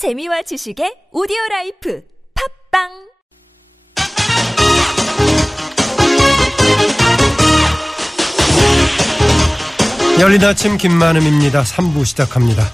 재미와 지식의 오디오 라이프 팟빵 열린 아침 김만흠입니다. 3부 시작합니다.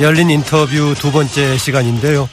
열린 인터뷰 두 번째 시간인데요.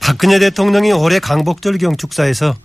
박근혜 대통령이 올해 광복절 경축사에서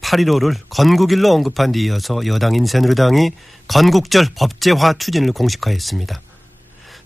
8.15를 건국일로 언급한 뒤 이어서 여당인 새누리당이 건국절 법제화 추진을 공식화했습니다.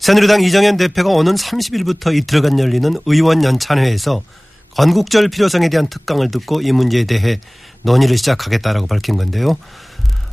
새누리당 이정현 대표가 오는 30일부터 이틀간 열리는 의원 연찬회에서 건국절 필요성에 대한 특강을 듣고 이 문제에 대해 논의를 시작하겠다라고 밝힌 건데요.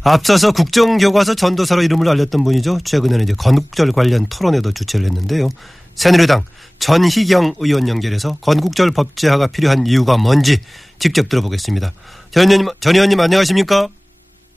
앞서서 국정교과서 전도사로 이름을 알렸던 분이죠. 최근에는 이제 건국절 관련 토론회도 주최를 했는데요. 새누리당 전희경 의원 연결해서 건국절 법제화가 필요한 이유가 뭔지 직접 들어보겠습니다. 전 의원님, 전 의원님 안녕하십니까?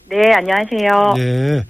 네, 안녕하세요. 네.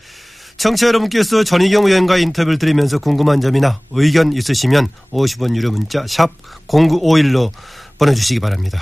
청취자 여러분께서 전희경 의원과 인터뷰를 드리면서 궁금한 점이나 의견 있으시면 50원 유료 문자 샵 0951로 보내주시기 바랍니다.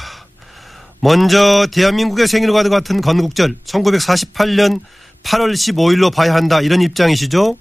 먼저 대한민국의 생일과 같은 건국절 1948년 8월 15일로 봐야 한다 이런 입장이시죠?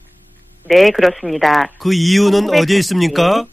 네, 그렇습니다. 그 이유는 1900 어디에 있습니까?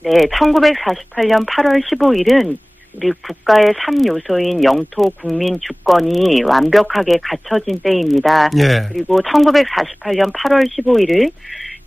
네, 1948년 8월 15일은 우리 국가의 3요소인 영토 국민 주권이 완벽하게 갖춰진 때입니다. 예. 그리고 1948년 8월 15일을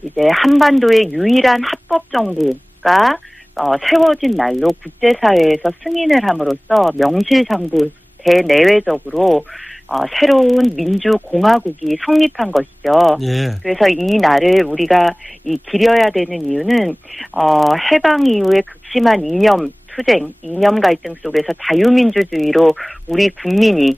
이제 한반도의 유일한 합법 정부가 어, 세워진 날로 국제사회에서 승인을 함으로써 명실상부 대내외적으로 어, 새로운 민주공화국이 성립한 것이죠. 예. 그래서 이 날을 우리가 이 기려야 되는 이유는 어, 해방 이후의 극심한 이념 투쟁, 이념 갈등 속에서 자유민주주의로 우리 국민이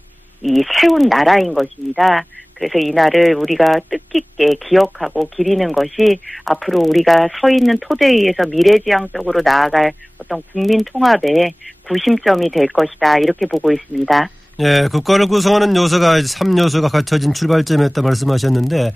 이 세운 나라인 것입니다. 그래서 이 날을 우리가 뜻깊게 기억하고 기리는 것이 앞으로 우리가 서 있는 토대 위에서 미래지향적으로 나아갈 어떤 국민 통합의 구심점이 될 것이다. 이렇게 보고 있습니다. 예, 국가를 구성하는 요소가 3요소가 갖춰진 출발점이었다 말씀하셨는데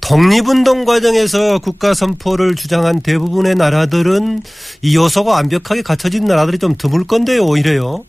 독립운동 과정에서 국가 선포를 주장한 대부분의 나라들은 이 요소가 완벽하게 갖춰진 나라들이 좀 드물 건데요, 오히려요.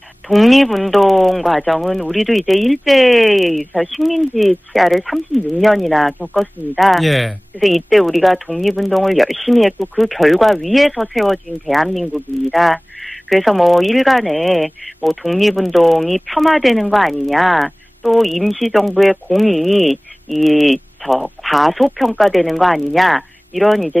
독립운동 과정은 우리도 이제 일제에서 식민지 치하를 36년이나 겪었습니다. 예. 그래서 이때 우리가 독립운동을 열심히 했고 그 결과 위에서 세워진 대한민국입니다. 그래서 뭐 일간에 뭐 독립운동이 폄하되는 거 아니냐, 또 임시정부의 공이 이 저 과소평가되는 거 아니냐 이런 이제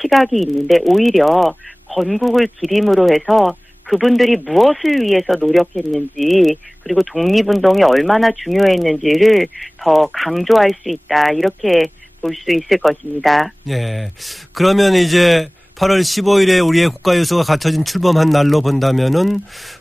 시각이 있는데 오히려 건국을 기림으로 해서 그분들이 무엇을 위해서 노력했는지 그리고 독립운동이 얼마나 중요했는지를 더 강조할 수 있다 이렇게 볼 수 있을 것입니다. 예. 그러면 이제 8월 15일에 우리의 국가요소가 갖춰진 출범한 날로 본다면은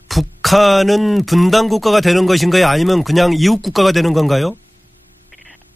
북한은 분단 국가가 되는 것인가요? 아니면 그냥 이웃 국가가 되는 건가요?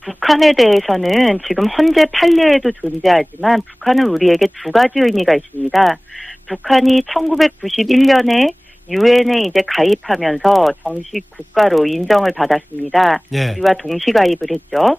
북한에 대해서는 지금 헌재 판례에도 존재하지만 북한은 우리에게 두 가지 의미가 있습니다. 북한이 1991년에 유엔에 이제 가입하면서 정식 국가로 인정을 받았습니다. 예. 우리와 동시 가입을 했죠.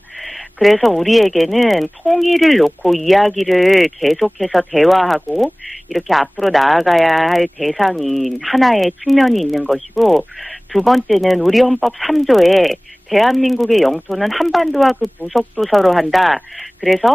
그래서 우리에게는 통일을 놓고 이야기를 계속해서 대화하고 이렇게 앞으로 나아가야 할 대상인 하나의 측면이 있는 것이고 두 번째는 우리 헌법 3조에 대한민국의 영토는 한반도와 그 부속도 서로 한다. 그래서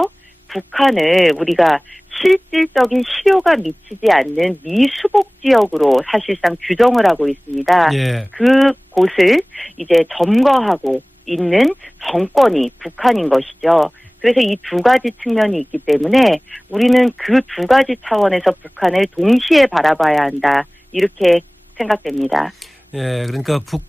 북한을 우리가 실질적인 실효가 미치지 않는 미수복 지역으로 사실상 규정을 하고 있습니다. 예. 그 곳을 이제 점거하고 있는 정권이 북한인 것이죠. 그래서 이 두 가지 측면이 있기 때문에 우리는 그 두 가지 차원에서 북한을 동시에 바라봐야 한다. 이렇게 생각됩니다. 예, 그러니까 북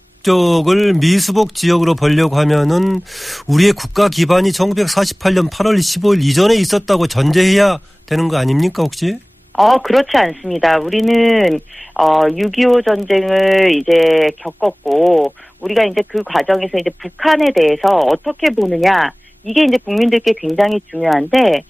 쪽을 미수복 지역으로 벌려고 하면은 우리의 국가 기반이 1948년 8월 15일 이전에 있었다고 전제해야 되는 거 아닙니까, 혹시? 어, 그렇지 않습니다. 우리는, 어, 6.25 전쟁을 이제 겪었고, 우리가 이제 그 과정에서 이제 북한에 대해서 어떻게 보느냐, 이게 이제 국민들께 굉장히 중요한데,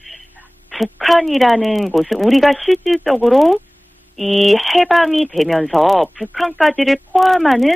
북한이라는 곳은 우리가 실질적으로 이 해방이 되면서 북한까지를 포함하는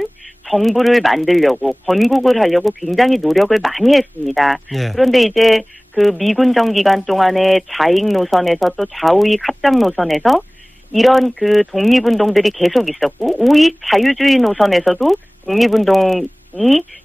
정부를 만들려고 건국을 하려고 굉장히 노력을 많이 했습니다. 예. 그런데 이제 그 미군정 기간 동안에 좌익 노선에서 또 좌우익 합작 노선에서 이런 그 독립운동들이 계속 있었고 우익 자유주의 노선에서도 독립운동이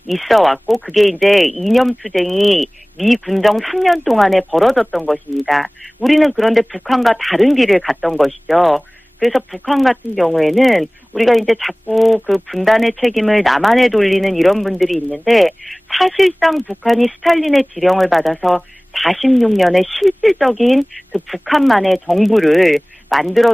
있어 왔고 그게 이제 이념 투쟁이 미 군정 3년 동안에 벌어졌던 것입니다. 우리는 그런데 북한과 다른 길을 갔던 것이죠. 그래서 북한 같은 경우에는 우리가 이제 자꾸 그 분단의 책임을 남한에 돌리는 이런 분들이 있는데 사실상 북한이 스탈린의 지령을 받아서 46년에 실질적인 그 북한만의 정부를 만들어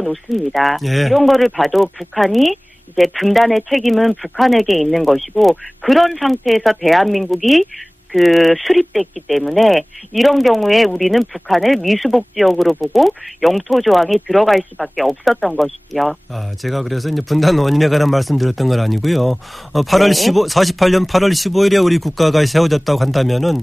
놓습니다. 예. 이런 거를 봐도 북한이 이제 분단의 책임은 북한에게 있는 것이고 그런 상태에서 대한민국이 그 수립됐기 때문에 이런 경우에 우리는 북한을 미수복 지역으로 보고 영토 조항이 들어갈 수밖에 없었던 것이지요. 아, 제가 그래서 이제 분단 원인에 관한 말씀드렸던 건 아니고요. 어, 8월 네. 15, 48년 8월 15일에 우리 국가가 세워졌다고 한다면은,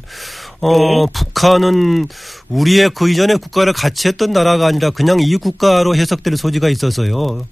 어, 네. 북한은 우리의 그 이전에 국가를 같이 했던 나라가 아니라 그냥 이 국가로 해석될 소지가 있어서요.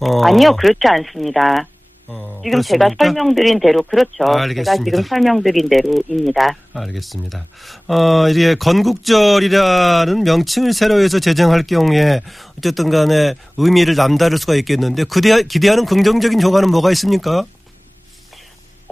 어, 아니요, 그렇지 않습니다. 어, 지금 제가 그렇습니까? 설명드린 대로 그렇죠. 아, 제가 알겠습니다. 지금 설명드린 대로입니다. 알겠습니다. 어, 이게 건국절이라는 명칭을 새로 해서 제정할 경우에 어쨌든 간에 의미를 남다를 수가 있겠는데 그대, 기대하는 긍정적인 효과는 뭐가 있습니까?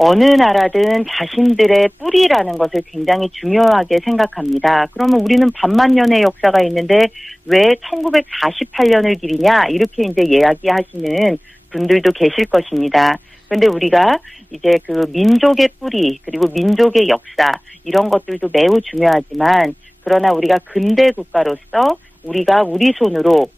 어느 나라든 자신들의 뿌리라는 것을 굉장히 중요하게 생각합니다. 그러면 우리는 반만 년의 역사가 있는데 왜 1948년을 기리냐 이렇게 이제 이야기하시는 분들도 계실 것입니다. 그런데 우리가 이제 그 민족의 뿌리 그리고 민족의 역사 이런 것들도 매우 중요하지만 그러나 우리가 근대 국가로서 우리가 우리 손으로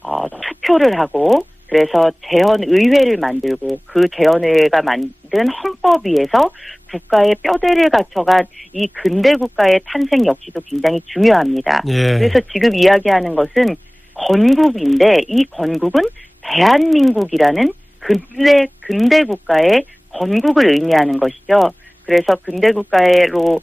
어, 투표를 하고 그래서 재헌의회를 만들고 그 재헌의회가 만든 헌법 위에서 국가의 뼈대를 갖춰간 이 근대 국가의 탄생 역시도 굉장히 중요합니다. 예. 그래서 지금 이야기하는 것은 건국인데 이 건국은 대한민국이라는 근대 근대 국가의 건국을 의미하는 것이죠. 그래서 근대 국가로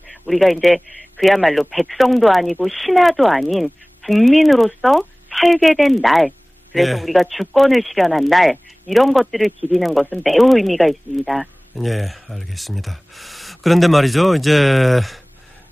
우리가 이제 그야말로 백성도 아니고 신하도 아닌 국민으로서 살게 된 날, 그래서 네. 우리가 주권을 실현한 날 이런 것들을 기리는 것은 매우 의미가 있습니다. 예, 알겠습니다. 그런데 말이죠. 이제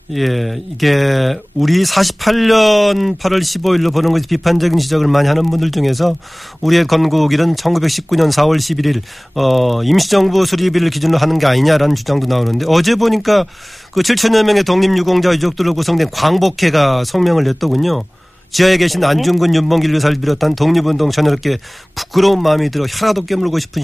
예, 이게 우리 48년 8월 15일로 보는 것이 비판적인 지적을 많이 하는 분들 중에서 우리의 건국일은 1919년 4월 11일 어 임시정부 수립일을 기준으로 하는 게 아니냐라는 주장도 나오는데 어제 보니까 그 7천여 명의 독립유공자 유족들로 구성된 광복회가 성명을 냈더군요. 지하에 계신 네. 안중근 윤봉길 의사를 비롯한 독립운동 전열롭게 부끄러운 마음이 들어 혀라도 깨물고 싶은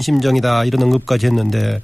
심정이다 이런 언급까지 했는데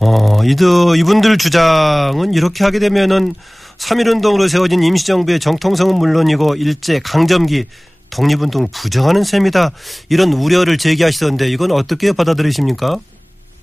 어 이들 이분들 주장은 이렇게 하게 되면은 3.1운동으로 세워진 임시정부의 정통성은 물론이고 일제 강점기 독립운동을 부정하는 셈이다 이런 우려를 제기하시던데 이건 어떻게 받아들이십니까?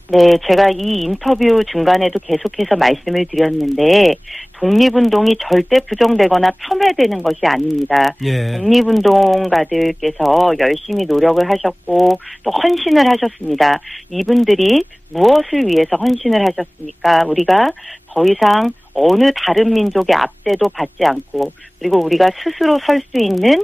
네, 제가 이 인터뷰 중간에도 계속해서 말씀을 드렸는데 독립운동이 절대 부정되거나 폄훼되는 것이 아닙니다. 예. 독립운동가들께서 열심히 노력을 하셨고 또 헌신을 하셨습니다. 이분들이 무엇을 위해서 헌신을 하셨습니까? 우리가 더 이상 어느 다른 민족의 압제도 받지 않고 그리고 우리가 스스로 설 수 있는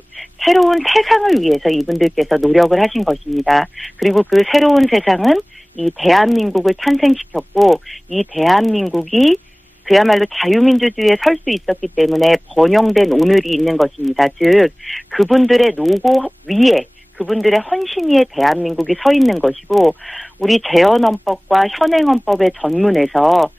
새로운 세상을 위해서 이분들께서 노력을 하신 것입니다. 그리고 그 새로운 세상은 이 대한민국을 탄생시켰고 이 대한민국이 그야말로 자유민주주의에 설 수 있었기 때문에 번영된 오늘이 있는 것입니다. 즉 그분들의 노고 위에 그분들의 헌신 위에 대한민국이 서 있는 것이고 우리 재헌헌법과 현행헌법의 전문에서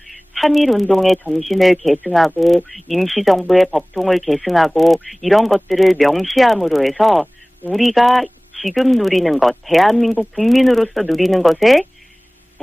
3.1 운동의 정신을 계승하고 임시정부의 법통을 계승하고 이런 것들을 명시함으로 해서 우리가 지금 누리는 것, 대한민국 국민으로서 누리는 것에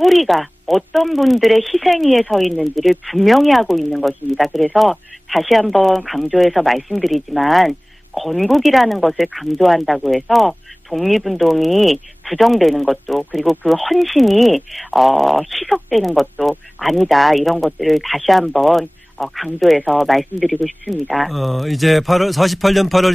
뿌리가 어떤 분들의 희생 위에 서 있는지를 분명히 하고 있는 것입니다. 그래서 다시 한번 강조해서 말씀드리지만 건국이라는 것을 강조한다고 해서 독립운동이 부정되는 것도 그리고 그 헌신이 어, 희석되는 것도 아니다 이런 것들을 다시 한번 어, 강조해서 말씀드리고 싶습니다. 어, 이제 8월, 48년 8월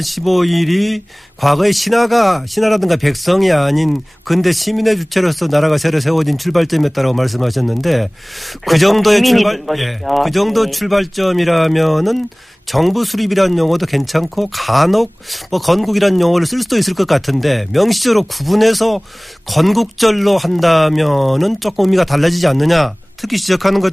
15일이 과거의 신하가, 신하라든가 백성이 아닌 근대 시민의 주체로서 나라가 새로 세워진 출발점이었다고 말씀하셨는데 그 그렇죠. 정도의 출발. 예, 그 정도 네. 출발점이라면은 정부 수립이라는 용어도 괜찮고 간혹 뭐 건국이라는 용어를 쓸 수도 있을 것 같은데 명시적으로 구분해서 건국절로 한다면은 조금 의미가 달라지지 않느냐. 특히 지적하는 것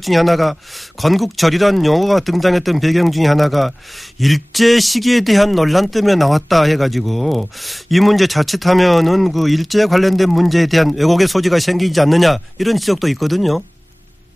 중에 하나가 건국절이라는 용어가 등장했던 배경 중에 하나가 일제 시기에 대한 논란 때문에 나왔다 해가지고 이 문제 자칫하면은 그 일제에 관련된 문제에 대한 왜곡의 소지가 생기지 않느냐 이런 지적도 있거든요.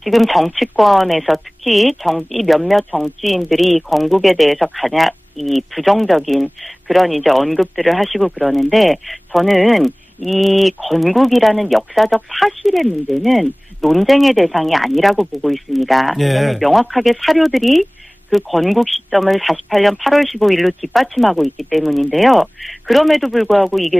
지금 정치권에서 특히 정, 이 몇몇 정치인들이 건국에 대해서 가냐, 이 부정적인 그런 이제 언급들을 하시고 그러는데 저는 이 건국이라는 역사적 사실의 문제는 논쟁의 대상이 아니라고 보고 있습니다. 예. 왜냐하면 명확하게 사료들이 그 건국 시점을 48년 8월 15일로 뒷받침하고 있기 때문인데요. 그럼에도 불구하고 이게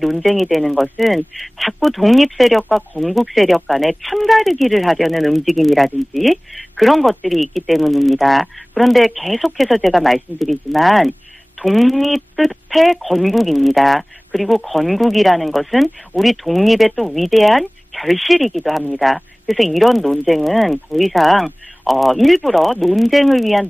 논쟁이 되는 것은 자꾸 독립 세력과 건국 세력 간의 편가르기를 하려는 움직임이라든지 그런 것들이 있기 때문입니다. 그런데 계속해서 제가 말씀드리지만 독립 끝에 건국입니다. 그리고 건국이라는 것은 우리 독립의 또 위대한 결실이기도 합니다. 그래서 이런 논쟁은 더 이상 어 일부러 논쟁을 위한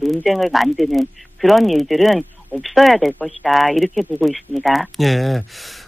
논쟁을 만드는 그런 일들은 없어야 될 것이다 이렇게 보고 있습니다. 예.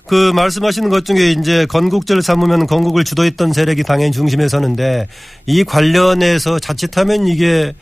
그 말씀하시는 것 중에 이제 건국절 삼으면 건국을 주도했던 세력이 당연히 중심에 서는데 이 관련해서 자칫하면 이게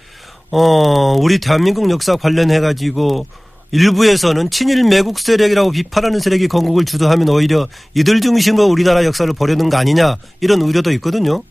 어 우리 대한민국 역사 관련해 가지고 일부에서는 친일 매국 세력이라고 비판하는 세력이 건국을 주도하면 오히려 이들 중심으로 우리나라 역사를 보려는 거 아니냐 이런 우려도 있거든요.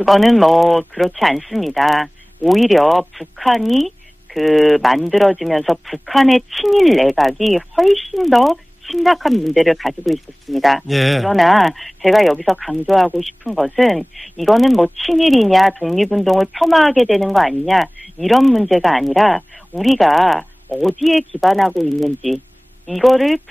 그거는 뭐 그렇지 않습니다. 오히려 북한이 그 만들어지면서 북한의 친일 내각이 훨씬 더 심각한 문제를 가지고 있었습니다. 예. 그러나 제가 여기서 강조하고 싶은 것은 이거는 뭐 친일이냐 독립운동을 폄하하게 되는 거 아니냐 이런 문제가 아니라 우리가 어디에 기반하고 있는지 이거를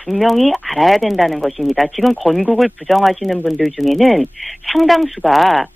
분명히 알아야 된다는 것입니다. 지금 건국을 부정하시는 분들 중에는 상당수가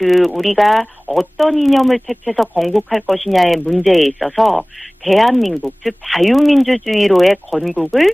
그 우리가 어떤 이념을 택해서 건국할 것이냐의 문제에 있어서 대한민국 즉 자유민주주의로의 건국을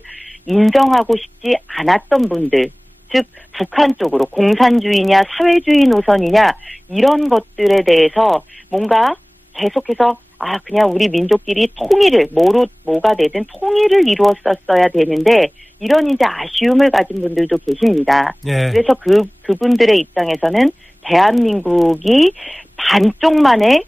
인정하고 싶지 않았던 분들 즉 북한 쪽으로 공산주의냐 사회주의 노선이냐 이런 것들에 대해서 뭔가 계속해서 아 그냥 우리 민족끼리 통일을 뭐로 뭐가 되든 통일을 이루었었어야 되는데 이런 이제 아쉬움을 가진 분들도 계십니다. 예. 그래서 그 그분들의 입장에서는 대한민국이 반쪽만의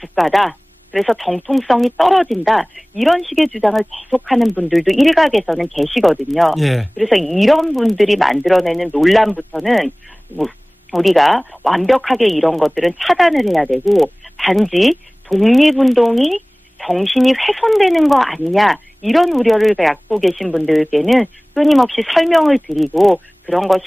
국가다. 그래서 정통성이 떨어진다. 이런 식의 주장을 계속하는 분들도 일각에서는 계시거든요. 예. 그래서 이런 분들이 만들어내는 논란부터는 뭐 우리가 완벽하게 이런 것들은 차단을 해야 되고 단지 독립운동이 정신이 훼손되는 거 아니냐 이런 우려를 갖고 계신 분들께는 끊임없이 설명을 드리고 그런 것이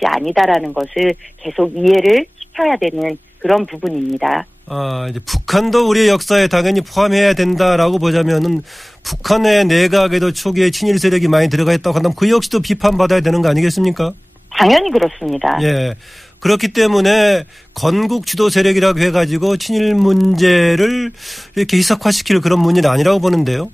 아니다라는 것을 계속 이해를 시켜야 되는 그런 부분입니다. 아, 이제 북한도 우리의 역사에 당연히 포함해야 된다라고 보자면은 북한의 내각에도 초기에 친일 세력이 많이 들어가 있다고 한다면 그 역시도 비판받아야 되는 거 아니겠습니까? 당연히 그렇습니다. 예. 그렇기 때문에 건국 주도 세력이라고 해가지고 친일 문제를 이렇게 희석화시킬 그런 문제는 아니라고 보는데요.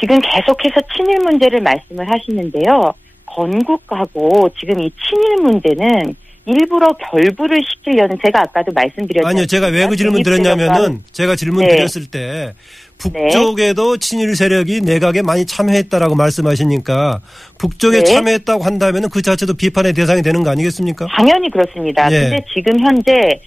지금 계속해서 친일 문제를 말씀을 하시는데요. 건국하고 지금 이 친일 문제는 일부러 결부를 시키려는 제가 아까도 말씀드렸죠. 아니요, 제가 왜 그 질문 드렸냐면은 제가 질문 네. 드렸을 때 북쪽에도 친일 세력이 내각에 많이 참여했다라고 말씀하시니까 북쪽에 네. 참여했다고 한다면은 그 자체도 비판의 대상이 되는 거 아니겠습니까? 당연히 그렇습니다. 예. 근데 지금 현재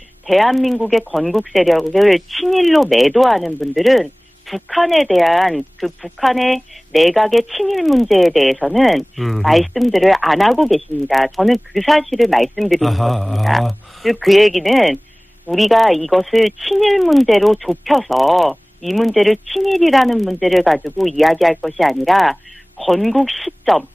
대한민국의 건국 세력을 친일로 매도하는 분들은 북한에 대한 그 북한의 내각의 친일 문제에 대해서는 음. 말씀들을 안 하고 계십니다. 저는 그 사실을 말씀드리는 것입니다. 아하, 즉그 얘기는 우리가 이것을 친일 문제로 좁혀서 이 문제를 친일이라는 문제를 가지고 이야기할 것이 아니라 건국 시점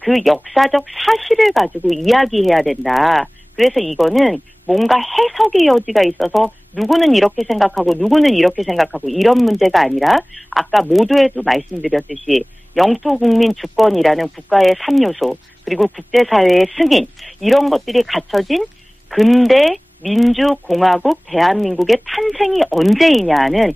그 역사적 사실을 가지고 이야기해야 된다. 그래서 이거는 뭔가 해석의 여지가 있어서 누구는 이렇게 생각하고 누구는 이렇게 생각하고 이런 문제가 아니라 아까 모두에도 말씀드렸듯이 영토 국민 주권이라는 국가의 3요소 그리고 국제사회의 승인 이런 것들이 갖춰진 근대 민주공화국 대한민국의 탄생이 언제이냐는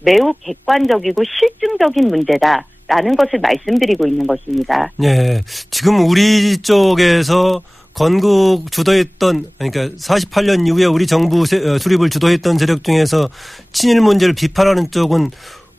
매우 객관적이고 실증적인 문제다 라는 것을 말씀드리고 있는 것입니다. 예. 지금 우리 쪽에서 건국 주도했던 그러니까 48년 이후에 우리 정부 세- 어, 수립을 주도했던 세력 중에서 친일 문제를 비판하는 쪽은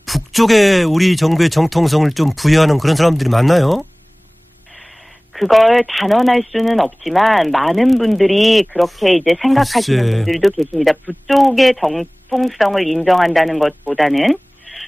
북쪽에 우리 정부의 정통성을 좀 부여하는 그런 사람들이 많나요? 그걸 단언할 수는 없지만 많은 분들이 그렇게 이제 생각하시는 글쎄. 분들도 계십니다. 북쪽의 정통성을 인정한다는 것보다는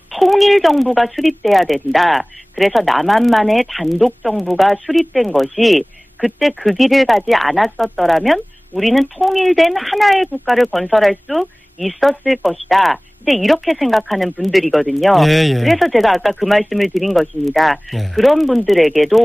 통일 정부가 수립돼야 된다. 그래서 남한만의 단독 정부가 수립된 것이 그때 그 길을 가지 않았었더라면 우리는 통일된 하나의 국가를 건설할 수 있었을 것이다. 이제 이렇게 생각하는 분들이거든요. 예, 예. 그래서 제가 아까 그 말씀을 드린 것입니다. 예. 그런 분들에게도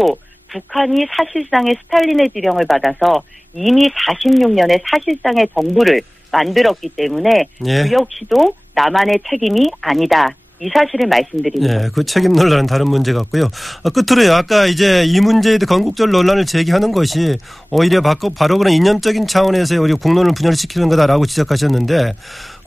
북한이 사실상의 스탈린의 지령을 받아서 이미 46년에 사실상의 정부를 만들었기 때문에 예. 그 역시도 남한의 책임이 아니다. 이 사실을 말씀드립니다. 예, 그 책임 논란은 다른 문제 같고요. 아, 끝으로요. 아까 이제 이 문제에 대해 건국절 논란을 제기하는 것이 오히려 바로, 그런 이념적인 차원에서 우리 국론을 분열시키는 거다라고 지적하셨는데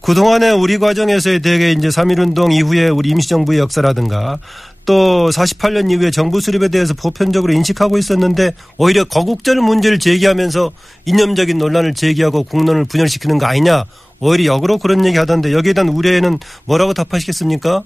그동안의 우리 과정에서의 대개 이제 3.1운동 이후에 우리 임시정부의 역사라든가 또 48년 이후에 정부 수립에 대해서 보편적으로 인식하고 있었는데 오히려 거국절 문제를 제기하면서 이념적인 논란을 제기하고 국론을 분열시키는 거 아니냐 오히려 역으로 그런 얘기 하던데 여기에 대한 우려에는 뭐라고 답하시겠습니까?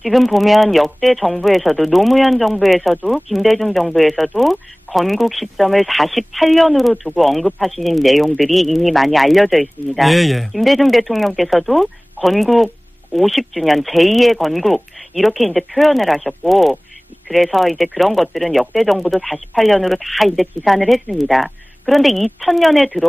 지금 보면 역대 정부에서도 노무현 정부에서도 김대중 정부에서도 건국 시점을 48년으로 두고 언급하시는 내용들이 이미 많이 알려져 있습니다. 예, 예. 김대중 대통령께서도 건국 50주년 제2의 건국 이렇게 이제 표현을 하셨고 그래서 이제 그런 것들은 역대 정부도 48년으로 다 이제 기산을 했습니다. 그런데 2000년에 들어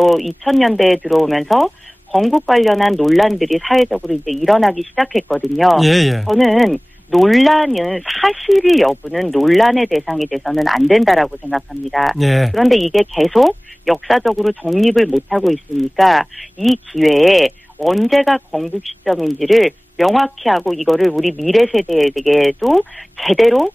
2000년대에 들어오면서 건국 관련한 논란들이 사회적으로 이제 일어나기 시작했거든요. 예, 예. 저는 논란은 사실 여부는 논란의 대상이 돼서는 안 된다라고 생각합니다. 예. 그런데 이게 계속 역사적으로 정립을 못하고 있으니까 이 기회에 언제가 건국 시점인지를 명확히 하고 이거를 우리 미래 세대에게도 제대로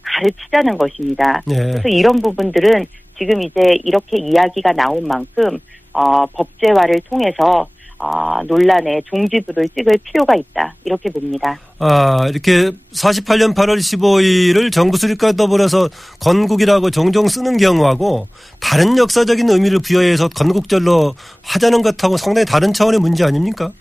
가르치자는 것입니다. 예. 그래서 이런 부분들은 지금 이제 이렇게 이야기가 나온 만큼 어, 법제화를 통해서 어, 논란의 종지부를 찍을 필요가 있다 이렇게 봅니다. 아, 이렇게 48년 8월 15일을 정부 수립과 더불어서 건국이라고 종종 쓰는 경우하고 다른 역사적인 의미를 부여해서 건국절로 하자는 것하고 상당히 다른 차원의 문제 아닙니까?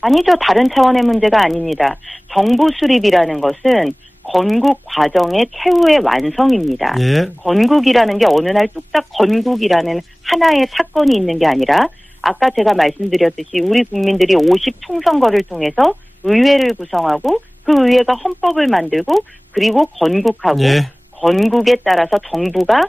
아니죠. 다른 차원의 문제가 아닙니다. 정부 수립이라는 것은 건국 과정의 최후의 완성입니다. 예. 건국이라는 게 어느 날 뚝딱 건국이라는 하나의 사건이 있는 게 아니라 아까 제가 말씀드렸듯이 우리 국민들이 50 총선거를 통해서 의회를 구성하고 그 의회가 헌법을 만들고 그리고 건국하고 예. 건국에 따라서 정부가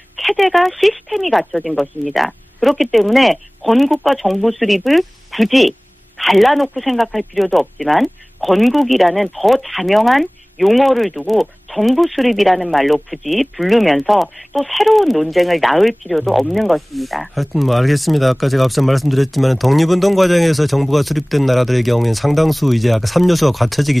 체제가 시스템이 갖춰진 것입니다. 그렇기 때문에 건국과 정부 수립을 굳이 갈라놓고 생각할 필요도 없지만 건국이라는 더 자명한 용어를 두고 정부 수립이라는 말로 굳이 부르면서 또 새로운 논쟁을 낳을 필요도 없는 것입니다. 하여튼 뭐 알겠습니다. 아까 제가 앞서 말씀드렸지만 독립운동 과정에서 정부가 수립된 나라들의 경우에는 상당수 이제 아까 3요소가 갖춰지기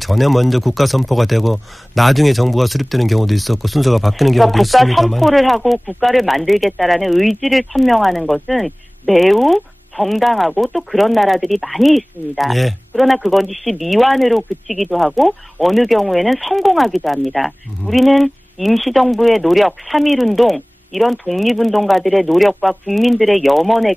전에 먼저 국가 선포가 되고 나중에 정부가 수립되는 경우도 있었고 순서가 바뀌는 그러니까 경우도 국가 있습니다만. 선포를 하고 국가를 만들겠다라는 의지를 천명하는 것은 매우 정당하고 또 그런 나라들이 많이 있습니다. 예. 그러나 그것이 미완으로 그치기도 하고 어느 경우에는 성공하기도 합니다. 우리는 임시정부의 노력, 3.1운동, 이런 독립운동가들의 노력과 국민들의 염원의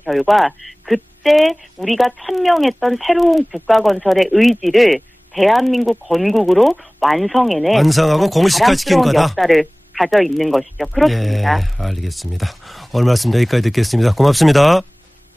결과 그때 우리가 천명했던 새로운 국가 건설의 의지를 대한민국 건국으로 완성해내 완성하고 공식화시킨 거다. 역사를 가져 있는 것이죠. 그렇습니다. 예, 알겠습니다. 오늘 말씀 여기까지 듣겠습니다. 고맙습니다.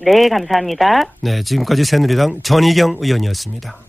네, 감사합니다. 네, 지금까지 새누리당 전희경 의원이었습니다.